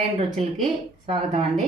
నారాయణ రుచులకి స్వాగతం అండి.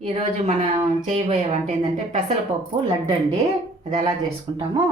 ఈరోజు మనం చేయబోయే వంట ఏంటంటే పెసరపప్పు లడ్డు అండి అది ఎలా చేసుకుంటామో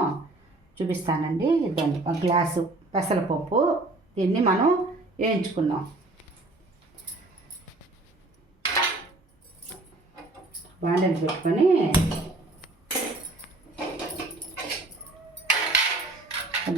చూపిస్తానండి. ఇదండి ఒక గ్లాసు పెసరపప్పు. దీన్ని మనం వేయించుకుందాం. బాండలు పెట్టుకొని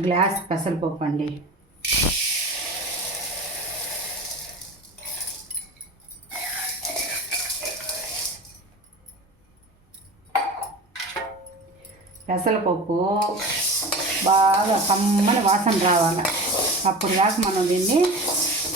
గ్లాస్ పెసరపప్పు అండి. పెసరపప్పు బాగా కమ్మని వాసన రావాలి. అప్పుడు దాకా మనం దీన్ని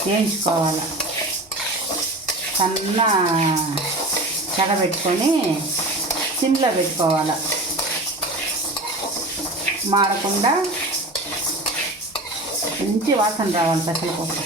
వేయించుకోవాలి. సన్న చెడబెట్టుకొని సిమ్లో పెట్టుకోవాలి. మాడకుండా మంచి వాసన రావాలి పెసరపప్పు.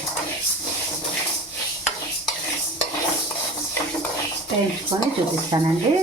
వేయించుకొని చూపిస్తానండి.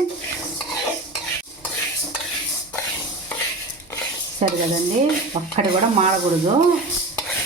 సరే కదండి. ఒక్కటి కూడా మాడకూడదు.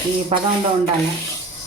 ఈ పదంలో ఉండాలి.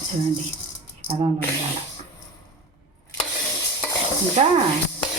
చూడండి ఈ పదంలో ఉండాలి. ఇంకా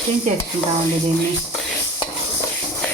దించేసుకుంటామండి దీన్ని.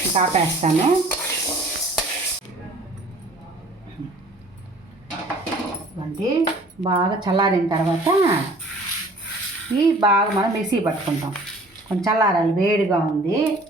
ఇంకా ఆపేస్తాను. ఇవ్వండి. బాగా చల్లారిన తర్వాత ఇవి బాగా మనం మిక్సీ పట్టుకుంటాం. కొంచెం చల్లారాలి వేడిగా ఉంది.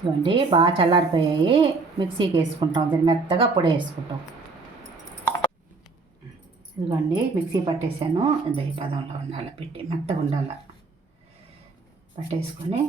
ఇవ్వండి బాగా చల్లారిపోయాయి. మిక్సీకి వేసుకుంటాం దీన్ని మెత్తగా పొడి వేసుకుంటాం. ఇదిగోండి మిక్సీ పట్టేసాను. ఇది ఈ పదంలో ఉండాలి పెట్టి మెత్తగా ఉండాలి. పట్టేసుకొని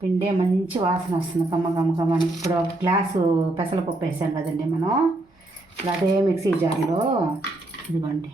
పిండి మంచి వాసన వస్తుంది. కమ్మ కమ్మ కమ్మని ఇప్పుడు ఒక గ్లాసు పెసలపప్పు వేసాం కదండి మనం. ఇప్పుడు అదే మిక్సీ జార్లో ఇదిగోండి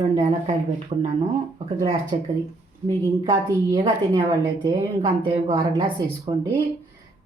రెండు ఏలక్కాయలు పెట్టుకున్నాను. ఒక గ్లాస్ చక్కెర. మీకు ఇంకా తీయగా తినేవాళ్ళు అయితే ఇంకా అంతే ఇంకో అర గ్లాస్ వేసుకోండి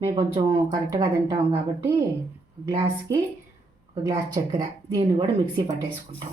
మేము కొంచెం కరెక్ట్గా తింటాం కాబట్టి గ్లాస్కి ఒక గ్లాస్ చక్కెర. దీన్ని కూడా మిక్సీ పట్టేసుకుంటాం.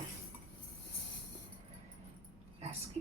గ్లాస్కి.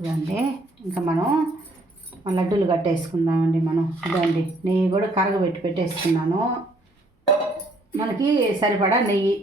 ఇదండి ఇంకా మనం లడ్డూలు కట్టేసుకుందామండి మనం. ఇదండి నెయ్యి కూడా కరగబెట్టి పెట్టేసుకున్నాను. మనకి సరిపడా నెయ్యి.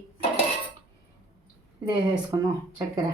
ఇది వేసేసుకుందాం చక్కెర.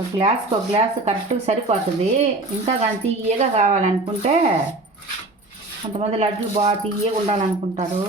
ఒక గ్లాస్కి ఒక గ్లాస్ కరెక్ట్గా సరిపోతుంది. ఇంకా కానీ తీయగా కావాలనుకుంటే కొంతమంది లడ్లు బాగా తీయగా ఉండాలనుకుంటారు.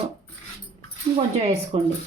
ఇంకొంచెం వేసుకోండి.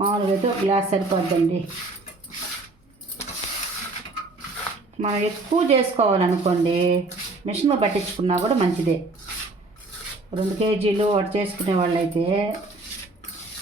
మామూలుగా అయితే ఒక గ్లాస్ సరిపోద్దండి. మనం ఎక్కువ చేసుకోవాలనుకోండి మిషన్లో పట్టించుకున్నా కూడా మంచిదే. రెండు కేజీలు వాటి చేసుకునే వాళ్ళైతే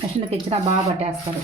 మిషన్కి ఇచ్చినా బాగా పట్టేస్తారు.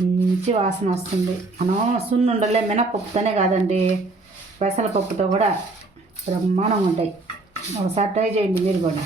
మంచి వాసన వస్తుంది. మనం సున్నుండలే మినపప్పుతోనే కాదండి. పెసరపప్పుతో కూడా బ్రహ్మాండంగా ఉంటాయి. ఒకసారి ట్రై చేయండి మీరు కూడా.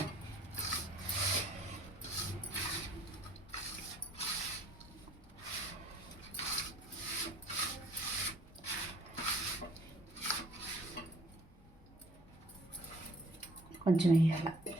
కొంచెం వేయాలి.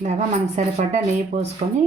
ఇలాగా మనకు సరిపడ్డ నెయ్యి పోసుకొని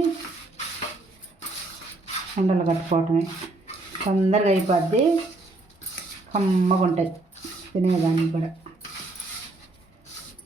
ఉండలు కట్టుకోవటమే. తొందరగా అయిపోద్ది. కమ్మగా ఉంటాయి తినేదానికి కూడా.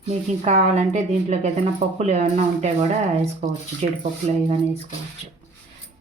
మీకు ఇంకా కావాలంటే దీంట్లోకి ఏదైనా పప్పులు ఏమన్నా ఉంటే కూడా వేసుకోవచ్చు. జీడిపప్పులు ఏదైనా వేసుకోవచ్చు.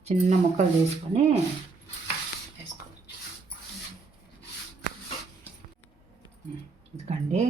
చిన్న ముక్కలు తీసుకొని వేసుకోవచ్చు. ఇదిగండి.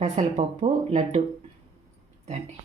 పెసరపప్పు లడ్డు. అండి.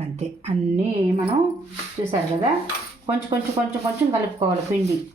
అంతే అన్నీ మనం చూసారు కదా? కొంచెం కొంచెం కొంచెం కొంచెం కలుపుకోవాలి పిండి.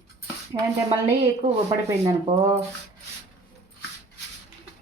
ఏంటంటే మళ్ళీ ఎక్కువ పడిపోయింది అనుకో?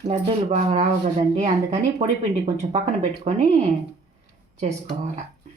లడ్డూలు బాగా రావు కదండి. అందుకని పొడి పిండి కొంచెం పక్కన పెట్టుకొని చేసుకోవాలి.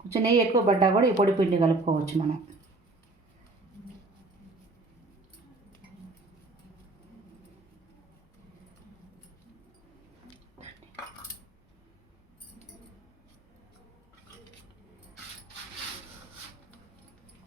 కొంచెం నెయ్యి ఎక్కువ పడ్డా కూడా ఈ పొడి పిండి కలుపుకోవచ్చు మనం.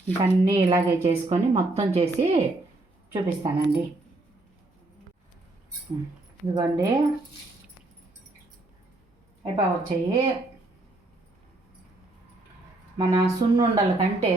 ఇంకా అన్నీ ఇలాగే చేసుకొని మొత్తం చేసి చూపిస్తానండి. ఇదిగోండి. అయిపో వచ్చాయి. మన సున్నుండల కంటే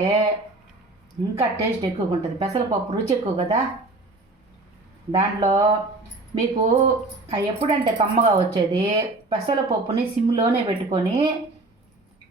ఇంకా టేస్ట్ ఎక్కువగా ఉంటుంది. పెసరపప్పు రుచి ఎక్కువ కదా. దాంట్లో మీకు ఎప్పుడంటే కమ్మగా వచ్చేది పెసరపప్పుని సిమ్లోనే పెట్టుకొని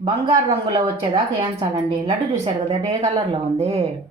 బంగారు రంగులో వచ్చేదాకా వేయించాలండి లడ్డు చూశారు కదా అదే కలర్లో ఉంది.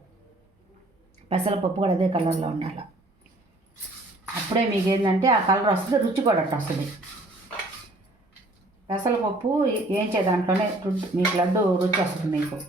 పెసరపప్పు కూడా అదే కలర్లో ఉండాలి. అప్పుడే మీకు ఏంటంటే ఆ కలర్ వస్తుంది రుచి కూడా వస్తుంది. పెసరపప్పు వేయించే దాంట్లోనే మీకు లడ్డు రుచి వస్తుంది మీకు.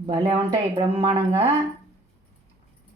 భలే ఉంటాయి బ్రహ్మాండంగా.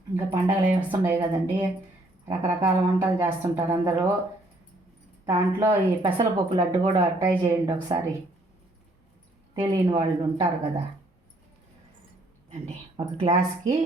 ఇంకా పండగలు వస్తున్నాయి కదండి. రకరకాల వంటలు చేస్తుంటారు అందరూ. దాంట్లో ఈ పెసరపప్పు లడ్డు కూడా ట్రై చేయండి ఒకసారి. తెలియని వాళ్ళు ఉంటారు కదా. అండి ఒక గ్లాస్కి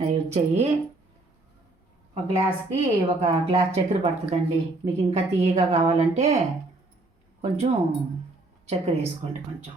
అవి వచ్చాయి ఒక గ్లాస్కి ఒక గ్లాస్ చక్కెర పడుతుందండి. మీకు ఇంకా తీయగా కావాలంటే కొంచెం చక్కెర వేసుకోండి కొంచెం.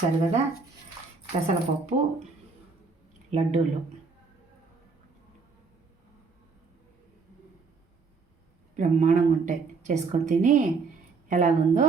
సరే కదా పెసరపప్పు లడ్డూలు. బ్రహ్మాండంగా ఉంటాయి చేసుకొని తిని ఎలాగుందో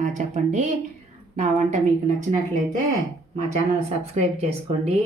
నా చెప్పండి. నా వంట మీకు నచ్చినట్లయితే మా ఛానల్ సబ్స్క్రైబ్ చేసుకోండి.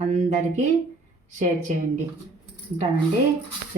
అందరికీ షేర్ చేయండి. ఉంటానండి.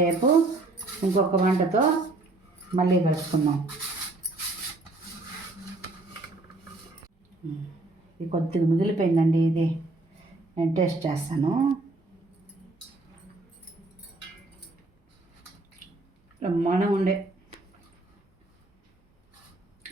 రేపు ఇంకొక వంటతో మళ్ళీ కలుసుకుందాం. ఇది కొద్దిగా మిగిలిపోయిందండి ఇది. నేను టేస్ట్ చేస్తాను. బ్రహ్మాండంగా ఉండే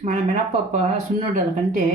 మన మినప్పప్ప సున్నుండల కంటే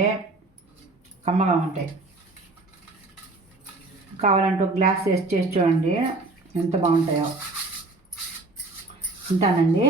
కమ్మగా ఉంటాయి. కావాలంటే గ్లాస్ వేసి చేసి చూడండి ఎంత బాగుంటాయో. ఉంటానండి